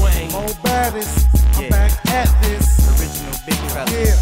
Wayne. Mo baddest, I'm back at this. Original Big Fella. Yeah,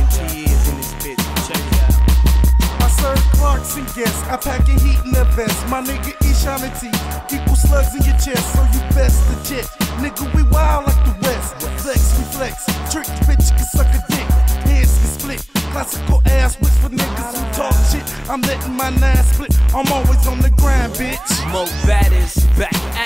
MG is in this bitch. Check it out. I serve Clarks and guests. I pack your heat in the vest. My nigga Eshanity equal slugs in your chest, so you best the jet. Nigga, we wild like the West. Flex, we flex. Trick, bitch, can suck a dick. Heads can split. Classical ass whips for niggas who talk shit. I'm letting my nine split. I'm always on the grind, bitch. Mo Baddest back at this. Niggas thought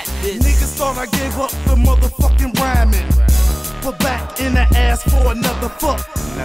I gave up the motherfucking rhyming. But back in the ass for another fuck.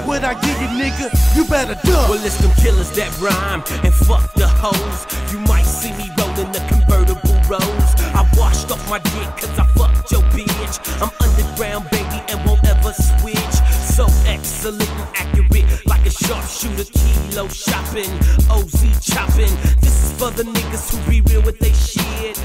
What I give you, nigga? You better duck. Well, it's them killers that rhyme and fuck the hoes. You might see me rolling the convertible rose. I washed off my dick cause I fucked your bitch. I'm underground, baby, and won't ever switch. So excellent and accurate, like a sharpshooter, kilo shopping, OZ chopping. This is for the niggas who be real with they shit.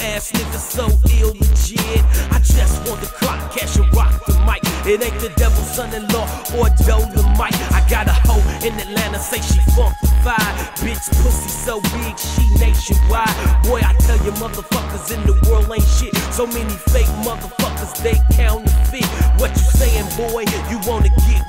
Ass niggas so ill legit. I just want the clock cash and rock the mic. It ain't the devil's son-in-law or Dolomite. I got a hoe in Atlanta, say she funkified. Bitch, pussy so big, she nationwide. Boy, I tell you, motherfuckers in the world ain't shit. So many fake motherfuckers, they counterfeit. What you saying, boy? You wanna get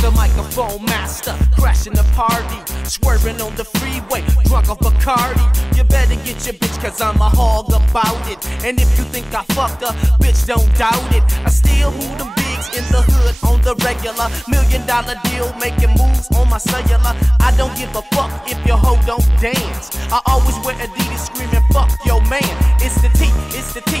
microphone master, crashing the party, swerving on the freeway, drunk off Bacardi. You better get your bitch, cause I'm a hog about it. And if you think I fucked her, bitch, don't doubt it. I still move them bigs in the hood on the regular. Million dollar deal, making moves on my cellular. I don't give a fuck if your hoe don't dance. I always wear Adidas screaming, fuck your man. It's the T, it's the T,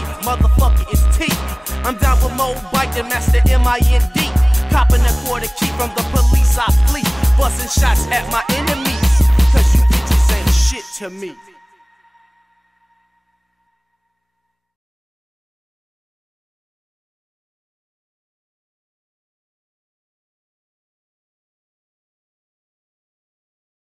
motherfucker, it's T. I'm down with Mo Bike, the master M-I-N-D. Copping a quarter key from the police, I flee. Busting shots at my enemies. Cause you bitches ain't shit to me.